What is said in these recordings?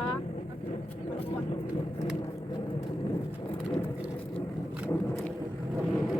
ha?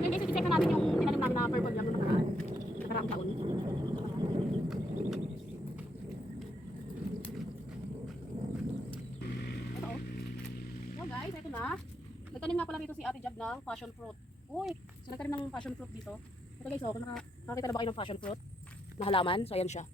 Yung guys, i-check na natin yung tinanim namin na purple jam na nakaraan. Nakaraang taon. Ito. Oh. Yo guys, ito na. Nagtanim nga pala dito si Ate Jab ng passion fruit. Uy, so nagtanim ng passion fruit dito. Ito guys, oh, kung nakakita na ba kayo ng passion fruit na halaman, so ayan siya.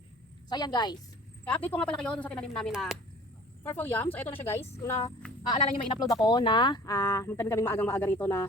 So ayan guys, i-update ko nga pala kayo sa tinanim namin na purple yam. So ito na siya guys. Kung na, aalala niyo may in-upload ako na ah, magtanim kaming maagang maaga rito na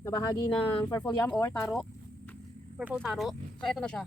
na bahagi ng purple yam or taro. Purple taro. So ito na siya.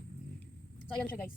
So ayan siya guys.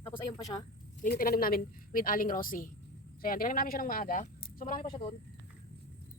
Tapos ayun pa siya. Yun yung tinanim namin with Aling Rossi. So ayan, tinanim namin siya ng maaga. So marami pa siya doon.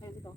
Ayun dito.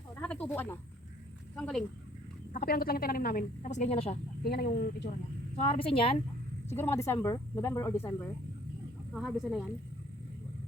Ito, lahat nagtubuan na. So ang galing. Kakapiranggot lang yung tinanim namin. Tapos ganyan na siya. Ganyan na yung itsura niya. So harvestin yan. Siguro mga December. November or December. Harvestin na yan.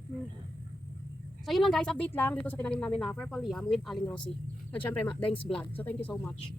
Hmm. So yun lang guys, update lang dito sa tinanim namin na purple yam with Aling Rosie. At syempre, thanks vlog. So thank you so much.